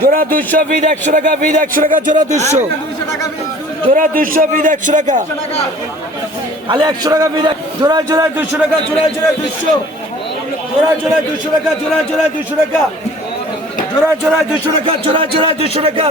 জোড়া দুশো বিদ একশো টাকা, বিদ একশো টাকা, জোড়া দুশো জোড়া দুশো বিদ একশো টাকা। খালি একশো টাকা, বিদ জোড়া জোড়া দুশো টাকা, জোড়া জোড়া দুশো জোড়া জোড়া দুশো টাকা, জোড়া জোড়া দুশো টাকা। জোড়া জোড়া দুশো টাকা জোড়া জোড়া দুশো টাকা।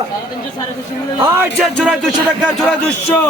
আচ্ছা জোড়া দুশো টাকা জোড়া দুশো।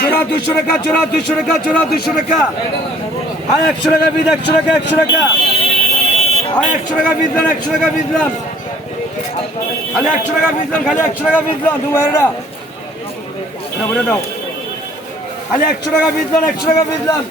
জোড়া দুশো টাকা জোড়া দুশো টাকা জোড়া দুশো টাকা। আর একশো টাকা বিদ একশো টাকা একশো টাকা। আর একশো টাকা বিদলাম একশো টাকা বিদলাম খালি একশো টাকা বিদলাম খালি একশো টাকা বিদলাম দু ভাইরা বলে দাও। খালি একশো টাকা বিদলাম একশো টাকা বিদলাম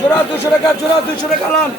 জোড়া দুশো টাকা জোড়া দুশো টাকা লাম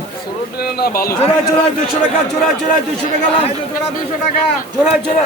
জোড়া জোড়া দুশো টাকা জোড়া জোড়া দুশো টাকা লাম জোড়া দুইশো টাকা। জোড়া জোড়া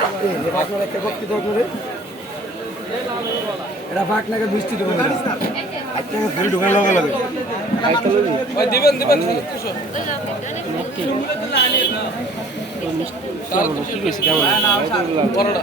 এটা ফাঁক নাকি বৃষ্টি ঢুকে আজকে ঘুরে ঢুকার লগে লগে দিবেন দিবেন।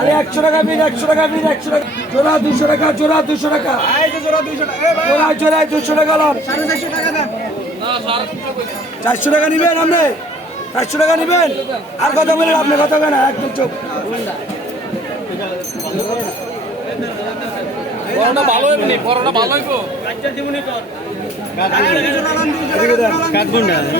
আরে একশো টাকা বিল একশো টাকা বিল একশো টাকা। জোড়া দুশো টাকা জোড়া দুশো টাকা। জোড়া দুইশো টাকা এ ভাই জোড়া জোড়ায় দুশো টাকা চারশো টাকা নিবেন আপনি? চারশো টাকা নিবেন? আর কথা বলেন আপনি কথা বলেন একদম চোখ ভালো হইবনি ভালো হইব?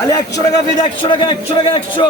আরে একশো টাকা বিল একশো টাকা একশো টাকা, একশো।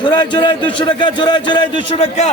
জোড়ায় জোড়ায় দুশো টাকা, জোড়ায় জোড়ায় দুশো টাকা।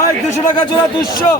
আয়, দুশো টাকা জোড়া দুশো।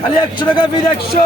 খালি একশো টাকা বিল একশো।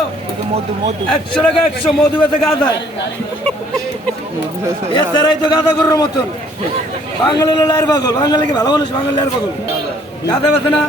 একশো টাকা, একশো, মধু বেতে গাদায় এ তারাই তো গাদা গরুর মতন। বাঙালি হলো লায়ের পাগল। বাঙালিকে ভালো মানুষ? বাঙালি লায়ের পাগল। গাদা বেতে না?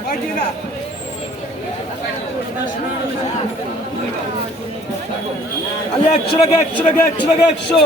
আলি একশো টাকা একশো টাকা একশো টাকা, একশো।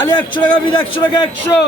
আলি একশো টাকা বিদ একশো টাকা একশো।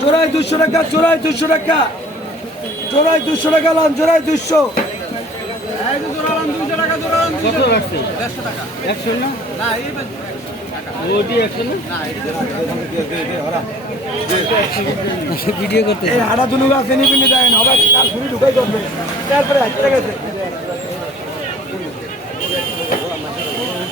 জোড়ায় দুশো টাকা জোড়ায় দুশো টাকা। জোড়ায় দুশো টাকা লান জোড়ায় দুশো এই এই হাড়া দুনু আছে নি। দেন হবে কাল ঢুকাই করবে তারপরে গেছে।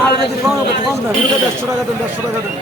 আর বেশি কম কম না দুটো দেড়শো টাকা দেন দেড়শো টাকা দেন।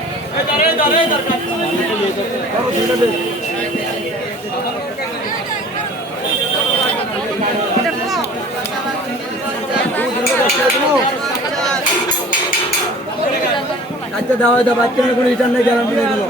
আচ্ছা দেওয়া দেওয়া বাচ্চা কোনো রিটার্ন নেই গ্যারান্টি নেই কোনো।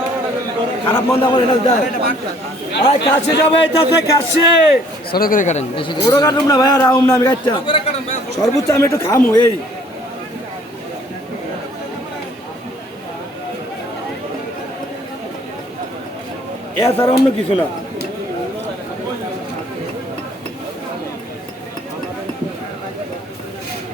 খারাপ মন্দ আমার এটা দেয়। ভাই কাছে যাবে এটাতে কাছে কাটেন কাটুম না ভাই আর আউম না আমি কাটটা সর্বোচ্চ আমি একটু খামু এই। এ স্যার অন্য কিছু না।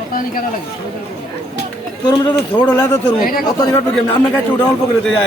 কত কাটা লাগে ছোট তোর মধ্যে তো ছোট লেদা তোর কত কেমন আপনার কাছে ওটা অল্প করে দিয়ে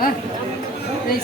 হ্যাঁ? এই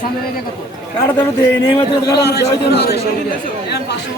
পাঁচশো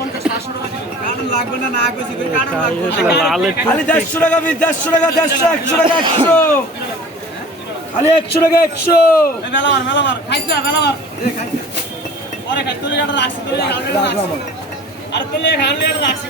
টাকা। খালি দেড়শো টাকা বিল দেড়শো টাকা দেড়শো একশো টাকা একশো। খালি একশো টাকা একশো। এই মেলা মার মেলা মার খাইছে মেলা মার এই খাইছে। পরে খাই তুই এটা রাখছি তুই এটা রাখছি। আর তুই খালি এটা রাখছি।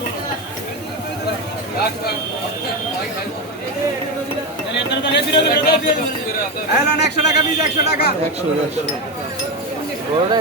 এলো একশো টাকা বীজ একশো টাকা। একশো বিল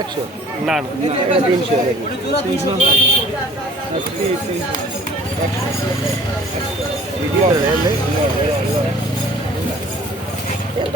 একশো? টাকা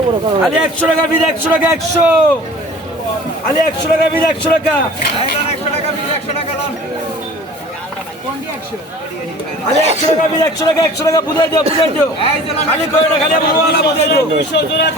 একশো খালি একশো টাকা বিল একশো টাকা এলো একশো টাকা বীজ একশো টাকা। কোনটি একশো একশো টাকা বিল একশো টাকা একশো টাকা বুঝাই দিও বুঝাই দিও। খালি করে না খালি আমার বুঝাই দিও।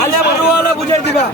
খালি আমার বুঝাই দিবা।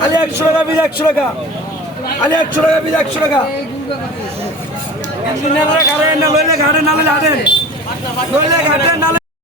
খালি একশো টাকা বিল একশো টাকা। খালি একশো টাকা বিল একশো টাকা। একদিন না লইলে ঘাড়ে না লইলে হাটেন। লইলে ঘাটে না লইলে